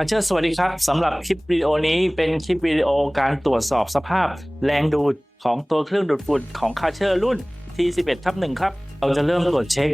อาเชอร์สวัสดีครับสำหรับคลิปวิดีโอนี้เป็นคลิปวิดีโอการตรวจสอบสภาพ แรงดูดของตัวเครื่องดูดฝุ่นของคาเชอร์รุ่น T11 ทับ1ครับ เราจะเริ่มตรวจเช็ค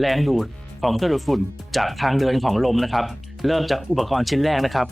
แรงดูดของเครื่องดูดฝุ่นจากทางเดินของลมนะครับ เริ่มจากอุปกรณ์ชิ้นแรกนะครับ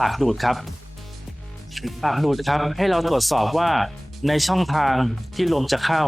ปากดูดครับ ปากดูดครับ ให้เราตรวจสอบว่าในช่องทางที่ลมจะเข้า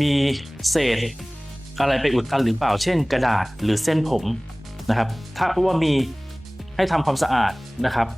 มีเศษอะไรไปอุดตันหรือเปล่า เช่น กระดาษหรือเส้นผม นะครับ ถ้าพบว่ามีให้ทำความสะอาดนะครับ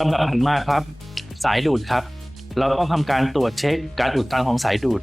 ลำดับถัดมาครับ สายดูดครับ เราต้องทำการตรวจเช็คการอุดตันของสายดูด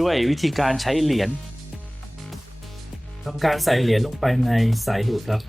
ด้วยวิธีการใช้เหรียญทำการใส่เหรียญลงไปในสายดูดครับ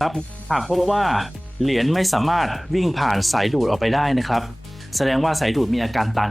ครับหากพบว่าเหรียญไม่สามารถวิ่งผ่านสายดูดออกไปได้นะครับ แสดงว่าสายดูดมีอาการตัน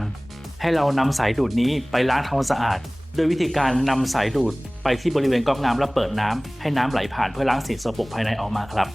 ให้เรานำสายดูดนี้ไปล้างทำความสะอาด โดยวิธีการนำสายดูดไปที่บริเวณก๊อกน้ำแล้วเปิดน้ำให้น้ำไหลผ่านเพื่อล้างสิ่งสกปรกภายในออกมาครับ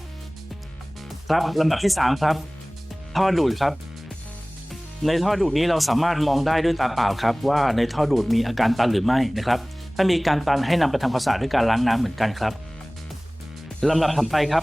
ครับลำดับที่ 3 ครับ ท่อดูดครับ ในท่อดูดนี้เราสามารถมองได้ด้วยตาเปล่าครับ ว่าในท่อดูดมีอาการตันหรือไม่นะครับ ถ้ามีการตันให้นำไปทำความสะอาดด้วยการล้างน้ำเหมือนกันครับลำดับถัดไปครับ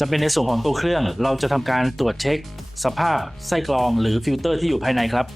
จะเป็นในส่วนของตัวเครื่อง เราจะทำการตรวจเช็ค สภาพไส้กรองหรือฟิลเตอร์ที่อยู่ภายในครับ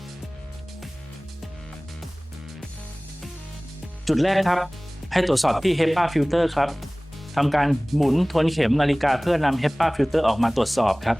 จุดแรกครับ ให้ตรวจสอบที่ HEPA filter ครับทำการหมุนทวนเข็มนาฬิกาเพื่อนำ HEPA filter ออกมาตรวจสอบครับ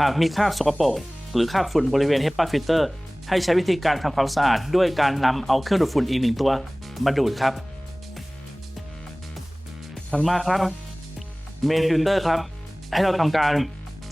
หากมีคราบสกปรกหรือคราบฝุ่นบริเวณ HEPA filter ให้ใช้วิธีการทำความสะอาดด้วยการนำเอาเครื่องดูดฝุ่นอีกหนึ่งตัวมาดูดครับถัดมาครับเมนฟิลเตอร์ครับ ให้เราทำการ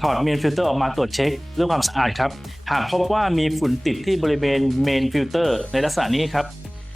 ถอดเมนฟิลเตอร์ออกมาตรวจเช็คเรื่องความสะอาดครับ หากพบว่ามีฝุ่นติดที่บริเวณเมนฟิลเตอร์ในลักษณะนี้ครับ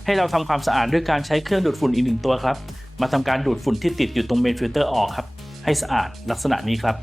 ให้เราทำความสะอาดด้วยการใช้เครื่องดูดฝุ่นอีกหนึ่งตัวครับ มาทำการดูดฝุ่นที่ติดอยู่ตรงเมนฟิลเตอร์ออกครับ ให้สะอาดลักษณะนี้ครับ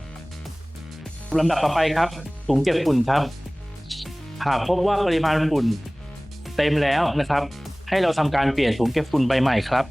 ลำดับต่อไปครับถุงเก็บฝุ่นครับ หากพบว่าปริมาณฝุ่นเต็มแล้วนะครับ ให้เราทำการเปลี่ยนถุงเก็บฝุ่นใบใหม่ครับ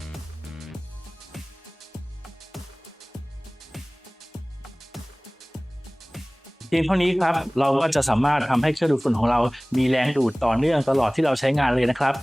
เพียงเท่านี้ครับ เราก็จะสามารถทำให้เครื่องดูดฝุ่นของเรามีแรงดูดต่อเนื่องตลอดที่เราใช้งานเลยนะครับ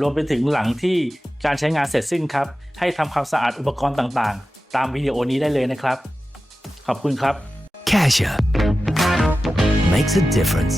รวมไปถึงหลังที่การใช้งานเสร็จสิ้นครับ ให้ทำความสะอาดอุปกรณ์ต่างๆ ตามวิดีโอนี้ได้เลยนะครับ ขอบคุณครับ Casher makes a difference.